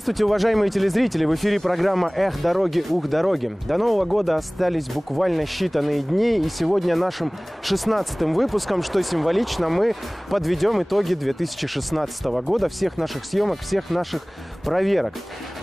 Здравствуйте, уважаемые телезрители! В эфире программа «Эх, дороги, ух, дороги». До Нового года остались буквально считанные дни, и сегодня нашим 16-м выпуском, что символично, мы подведем итоги 2016 года, всех наших съемок, всех наших проверок.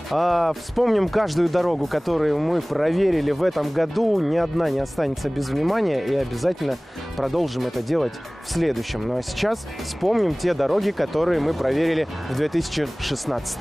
А, вспомним каждую дорогу, которую мы проверили в этом году. Ни одна не останется без внимания, и обязательно продолжим это делать в следующем. Ну а сейчас вспомним те дороги, которые мы проверили в 2016.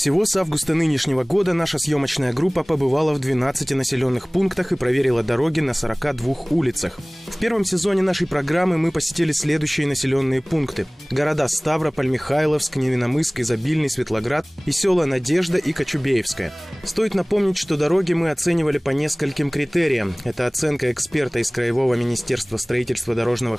Всего с августа нынешнего года наша съемочная группа побывала в 12 населенных пунктах и проверила дороги на 42 улицах. В первом сезоне нашей программы мы посетили следующие населенные пункты. Города Ставрополь, Михайловск, Невиномыск, Изобильный, Светлоград и села Надежда и Кочубеевская. Стоит напомнить, что дороги мы оценивали по нескольким критериям. Это оценка эксперта из Краевого министерства строительства дорожного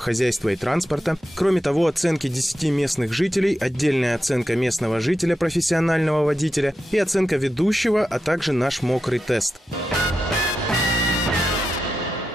хозяйства и транспорта. Кроме того, оценки 10 местных жителей, отдельная оценка местного жителя профессионального водителя и оценка ведущего, а также наш мокрый тест.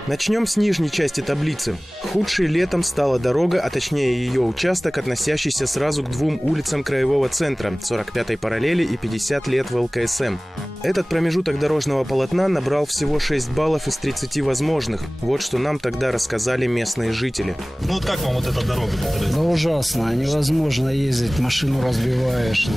Начнем с нижней части таблицы. Худшей летом стала дорога, а точнее ее участок, относящийся сразу к двум улицам краевого центра – 45-й параллели и 50 лет в ЛКСМ. Этот промежуток дорожного полотна набрал всего 6 баллов из 30 возможных. Вот что нам тогда рассказали местные жители. Ну вот как вам вот эта дорога? Которая... Да ужасно, невозможно ездить, машину разбиваешь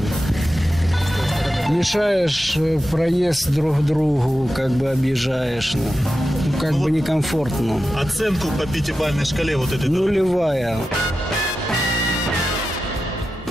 мешаешь э, проезд друг другу, как бы объезжаешь. Ну, как ну, бы некомфортно. Оценку по пятибалльной шкале вот этой Нулевая.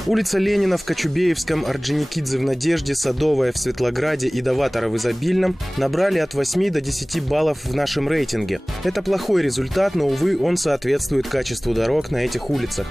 Улица Ленина в Кочубеевском, Орджоникидзе в Надежде, Садовая в Светлограде и Даватора в Изобильном набрали от 8 до 10 баллов в нашем рейтинге. Это плохой результат, но, увы, он соответствует качеству дорог на этих улицах.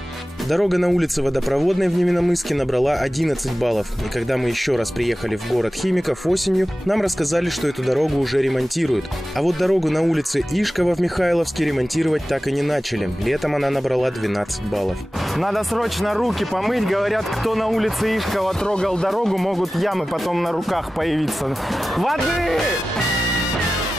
Дорога на улице Водопроводной в Невиномыске набрала 11 баллов, и когда мы еще раз приехали в город Химиков осенью, нам рассказали, что эту дорогу уже ремонтируют. А вот дорогу на улице Ишкова в Михайловске ремонтировать так и не начали. Летом она набрала 12 баллов. Надо срочно руки помыть, говорят кто на улице Ишкова трогал дорогу, могут ямы потом на руках появиться. Воды!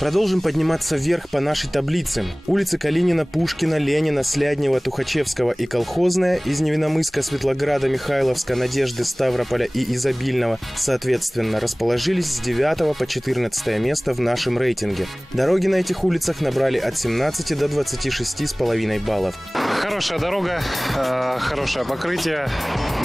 Продолжим подниматься вверх по нашей таблице. Улицы Калинина, Пушкина, Ленина, Сляднева, Тухачевского и Колхозная, из Невиномыска, Светлограда, Михайловска, Надежды, Ставрополя и Изобильного, соответственно, расположились с 9 по 14 место в нашем рейтинге. Дороги на этих улицах набрали от 17 до 26,5 баллов. Хорошая дорога, э, хорошее покрытие,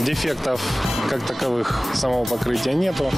дефектов как таковых самого покрытия нету.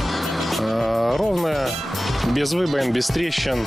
Э, ровная, без выбоин, без трещин.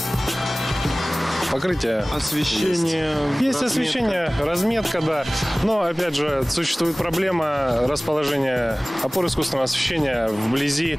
Покрытие. Освещение. Есть, есть освещение, разметка, да. Но, опять же, существует проблема расположения опор искусственного освещения вблизи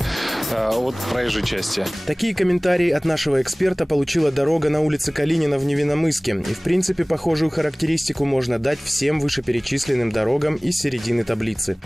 э, от проезжей части. Такие комментарии от нашего эксперта получила дорога на улице Калинина в Невиномыске. И, в принципе, похожую характеристику можно дать всем вышеперечисленным дорогам из середины таблицы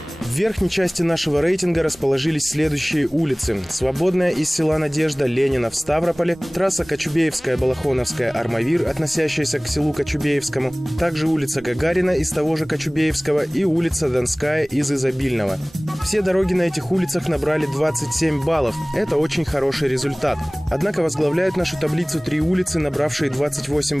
верхней части нашего рейтинга расположились следующие улицы. Свободная из села Надежда, Ленина в Ставрополе, трасса Кочубеевская, Балахоновская, Армавир, относящаяся к селу Кочубеевскому, также улица Гагарина из того же Кочубеевского и улица Донская из Изобильного. Все дороги на этих улицах набрали 27 баллов. Это очень хороший результат. Однако возглавляют нашу таблицу три улицы, набравшие 28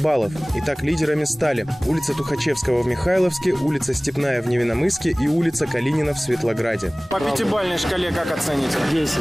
баллов. Итак, лидерами стали улица Тухачевского в Михайловске, улица Степная в Невиномыске и улица Калинина в Светлограде. По пятибалльной шкале как оценить? 10.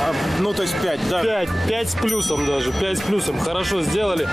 А, ну, то есть 5, да? 5, 5 с плюсом даже, 5 с плюсом. Хорошо сделали.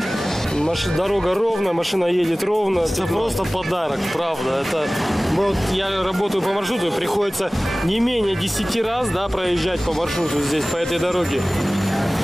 Маш... Дорога ровная, машина едет ровно. Это просто подарок, правда. Это вот я работаю по маршруту, приходится не менее 10 раз да, проезжать по маршруту здесь, по этой дороге.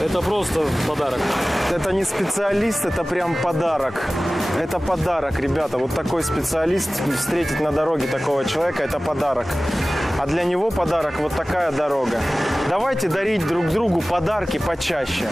Это просто подарок. Это не специалист, это прям подарок. Это подарок, ребята. Вот такой специалист, встретить на дороге такого человека, это подарок. А для него подарок вот такая дорога. Давайте дарить друг другу подарки почаще.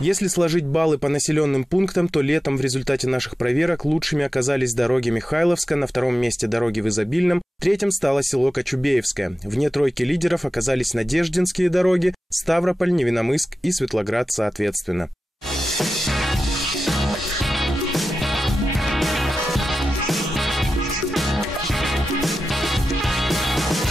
Если сложить баллы по населенным пунктам, то летом в результате наших проверок лучшими оказались дороги Михайловска, на втором месте дороги в Изобильном, третьим стало село Кочубеевское. Вне тройки лидеров оказались Надеждинские дороги, Ставрополь, Невиномыск и Светлоград соответственно.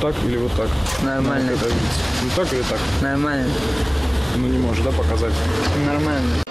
Так или вот так? Нормально. Ну так или так? Нормально. Ну не можешь, да, показать? Нормально.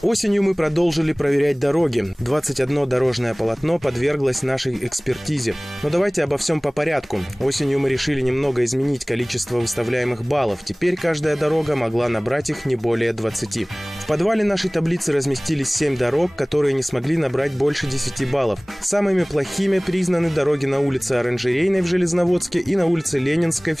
Осенью мы продолжили проверять дороги. 21 дорожное полотно подверглось нашей экспертизе. Но давайте обо всем по порядку. Осенью мы решили немного изменить количество выставляемых баллов. Теперь каждая дорога могла набрать их не более 20. В подвале нашей таблицы разместились 7 дорог, которые не смогли набрать больше 10 баллов. Самыми плохими признаны дороги на улице Оранжерейной в Железноводске и на улице Ленинской в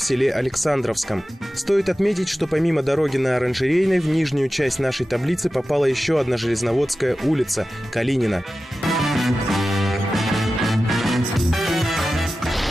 селе Александровском. Стоит отметить, что помимо дороги на Оранжерейной в нижнюю часть нашей таблицы попала еще одна Железноводская улица – Калинина.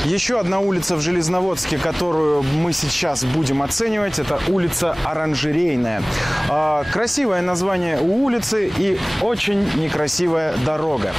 Еще одна улица в Железноводске, которую мы сейчас будем оценивать, это улица Оранжерейная. А, красивое название у улицы и очень некрасивая дорога.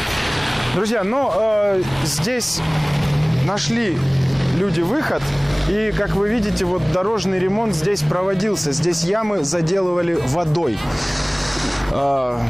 Друзья, но э, здесь нашли люди выход. И, как вы видите, вот дорожный ремонт здесь проводился. Здесь ямы заделывали водой. А,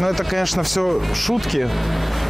ну, это, конечно, все шутки.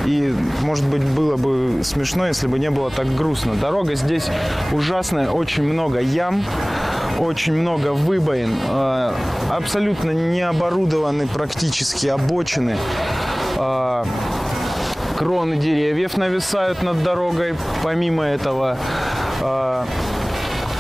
И, может быть, было бы смешно, если бы не было так грустно. Дорога здесь ужасная, очень много ям, очень много выбоин, а, абсолютно не оборудованы практически обочины. А, кроны деревьев нависают над дорогой. Помимо этого,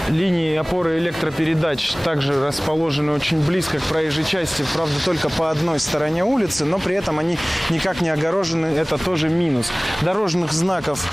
линии опоры электропередач также расположены очень близко к проезжей части, правда, только по одной стороне улицы, но при этом они никак не огорожены, это тоже минус. Дорожных знаков,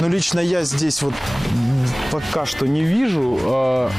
ну, лично я здесь вот пока что не вижу, а,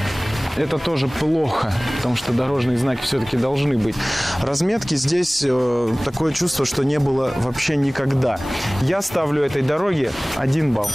это тоже плохо, потому что дорожные знаки все-таки должны быть. Разметки здесь э, такое чувство, что не было вообще никогда. Я ставлю этой дороге один балл.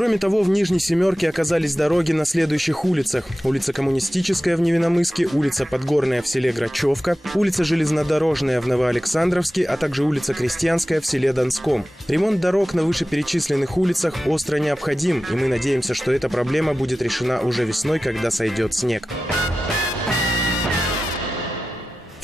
Кроме того, в Нижней Семерке оказались дороги на следующих улицах. Улица Коммунистическая в Невиномыске, улица Подгорная в селе Грачевка, улица Железнодорожная в Новоалександровске, а также улица Крестьянская в селе Донском. Ремонт дорог на вышеперечисленных улицах остро необходим, и мы надеемся, что эта проблема будет решена уже весной, когда сойдет снег.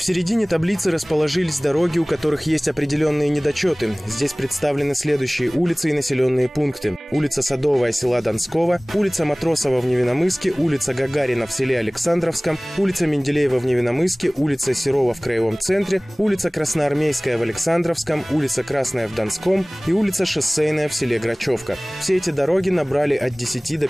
Середине таблицы расположились дороги, у которых есть определенные недочеты. Здесь представлены следующие улицы и населенные пункты. Улица Садовая села Донского, улица Матросова в Невиномыске, улица Гагарина в селе Александровском, улица Менделеева в Невиномыске, улица Серова в Краевом центре, улица Красноармейская в Александровском, улица Красная в Донском и улица Шоссейная в селе Грачевка. Все эти дороги набрали от 10 до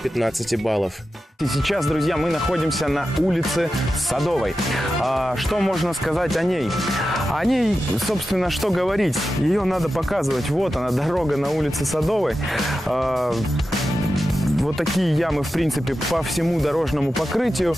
15 баллов. И сейчас, друзья, мы находимся на улице Садовой. А, что можно сказать о ней? О ней, собственно, что говорить? Ее надо показывать. Вот она, дорога на улице Садовой. Вот такие ямы, в принципе, по всему дорожному покрытию.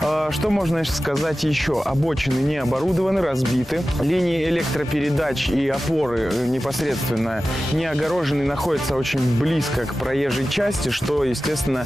А, Что можно сказать еще? Обочины не оборудованы, разбиты. Линии электропередач и опоры э, непосредственно не огорожены, находятся очень близко к проезжей части, что, естественно,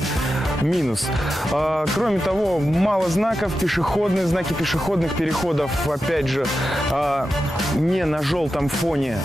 минус. А, Кроме того, мало знаков, пешеходные знаки пешеходных переходов, опять же, а, не на желтом фоне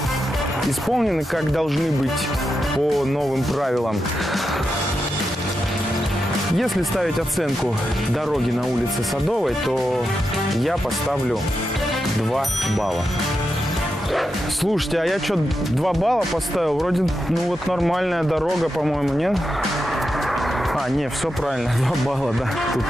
исполнены, как должны быть по новым правилам. Если ставить оценку дороги на улице Садовой, то я поставлю 2 балла. Слушайте, а я что, 2 балла поставил? Вроде, ну вот нормальная дорога, по-моему, нет? А, не, все правильно, 2 балла, да. Тут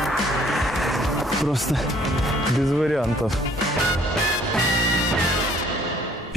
просто без вариантов.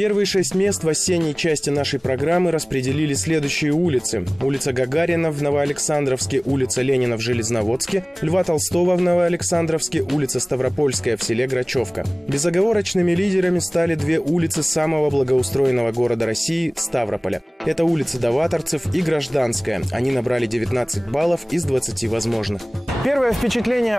Первые шесть мест в осенней части нашей программы распределили следующие улицы. Улица Гагарина в Новоалександровске, улица Ленина в Железноводске, Льва Толстого в Новоалександровске, улица Ставропольская в селе Грачевка. Безоговорочными лидерами стали две улицы самого благоустроенного города России – Ставрополя. Это улица Даваторцев и Гражданская. Они набрали 19 баллов из 20 возможных. Первое впечатление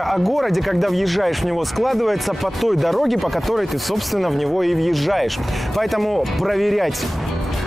о городе, когда въезжаешь в него, складывается по той дороге, по которой ты, собственно, в него и въезжаешь. Поэтому проверять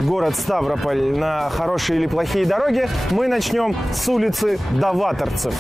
город Ставрополь на хорошие или плохие дороги мы начнем с улицы Даваторцев.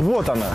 Вот она.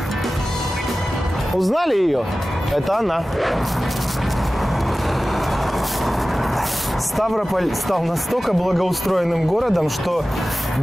Узнали ее? Это она. Ставрополь стал настолько благоустроенным городом, что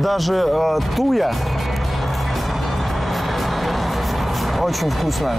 даже э, туя очень вкусная.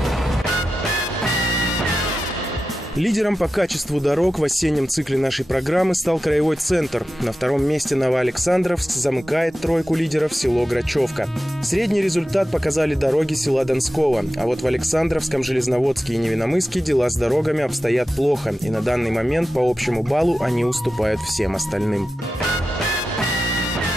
Лидером по качеству дорог в осеннем цикле нашей программы стал Краевой центр. На втором месте Новоалександровск замыкает тройку лидеров село Грачевка. Средний результат показали дороги села Донского. А вот в Александровском, Железноводске и Невиномыске дела с дорогами обстоят плохо. И на данный момент по общему баллу они уступают всем остальным.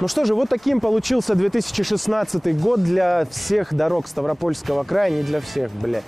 Ну что же, вот таким получился 2016 год для всех дорог Ставропольского края, не для всех, бля.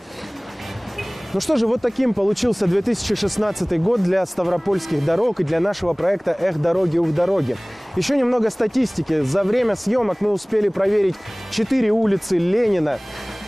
Ну что же, вот таким получился 2016 год для ставропольских дорог и для нашего проекта «Эх, дороги, ух, дороги». Еще немного статистики. За время съемок мы успели проверить 4 улицы Ленина,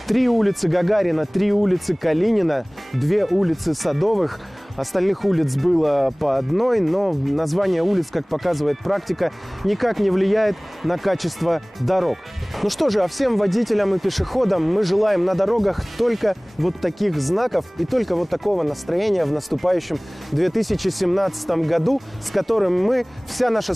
3 улицы Гагарина, 3 улицы Калинина, 2 улицы Садовых – Остальных улиц было по одной, но название улиц, как показывает практика, никак не влияет на качество дорог. Ну что же, а всем водителям и пешеходам мы желаем на дорогах только вот таких знаков и только вот такого настроения в наступающем 2017 году, с которым мы, вся наша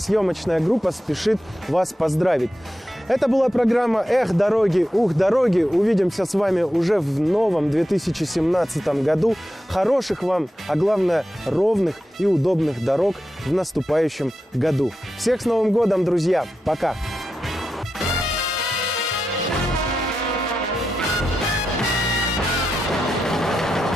съемочная группа спешит вас поздравить. Это была программа «Эх, дороги, ух, дороги». Увидимся с вами уже в новом 2017 году. Хороших вам, а главное, ровных и удобных дорог в наступающем году. Всех с Новым годом, друзья! Пока!